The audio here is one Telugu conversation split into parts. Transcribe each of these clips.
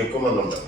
ఎక్కువ మంది ఉంటారు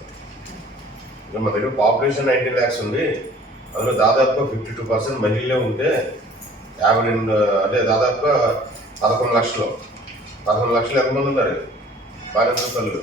ఇంకా మన దగ్గర పాపులేషన్ నైన్టీ ల్యాక్స్ ఉంది. అందులో దాదాపుగా ఫిఫ్టీ టూ పర్సెంట్ మహిళలే ఉంటే యాభై రెండు అంటే దాదాపుగా పదకొండు లక్షలు. పదకొండు లక్షలు ఎంతమంది ఉన్నారు బాలింత తల్లులు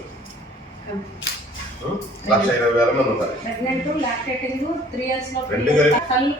ఉం? లక్ష ఇరవై వేల మంది ఉన్నారు రెండు తల్లు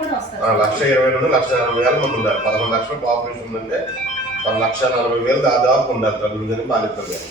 లక్ష ఇరవై నుండి లక్ష నలభై వేల మంది ఉన్నారు పదకొండు లక్షల పాపులేషన్ ఉందంటే ఒక లక్ష నలభై వేలు దాదాపు ఉండాలి తల్లులు కానీ బాలింతలు కానీ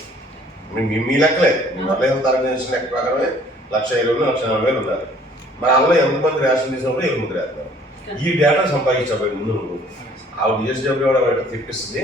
మీ- మీ- లెక్కలే. మీ తరగతి లెక్క ప్రకారమే లక్ష ఇరవై లక్ష నలభై వేలు ఉన్నారు మరి అందులో ఎంతమంది రేషన్ తీసినప్పుడు ఎనిమిది రేస్తున్నారు ఈ డేటా సంపాదించబోయే ముందు నువ్వు ఆవిడ డిఎస్డబ్ల్యూ కూడా తెప్పిస్తుంది.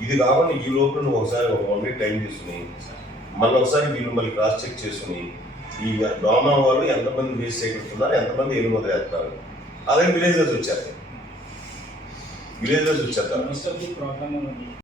ఇది కాకుండా ఈ లోపల నువ్వు ఒకసారి ఒక వన్ వీక్ టైం తీసుకుని మళ్ళీ ఒకసారి వీళ్ళు మళ్ళీ క్రాస్ చెక్ చేసుకుని ఈ డోమా వాళ్ళు ఎంతమంది వేస్ట్ సేకరిస్తున్నారు ఎంతమంది ఎనిమిది వేస్తున్నారు అలాగే విలేజర్స్ వచ్చారు. విలేజర్స్ వచ్చేస్తారు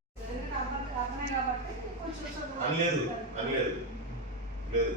మోస్ట్ ఆఫ్ ది ప్రోగ్రామ్ అని లేదు.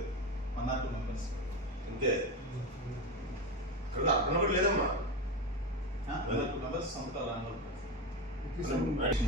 వన్ ఆర్ టూ మెంబర్స్ ఇంతే. ఇక్కడ అక్కడ కూడా లేదమ్మా. వన్ ఆర్ టూ మెంబర్స్ సొంత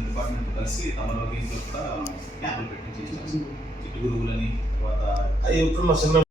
డిపార్ట్మెంట్ కలిసి తమలో దీంట్లో కూడా క్యాంపులు పెట్టి చిట్టు గురువులని తర్వాత అవి ఇప్పుడు మా చిన్న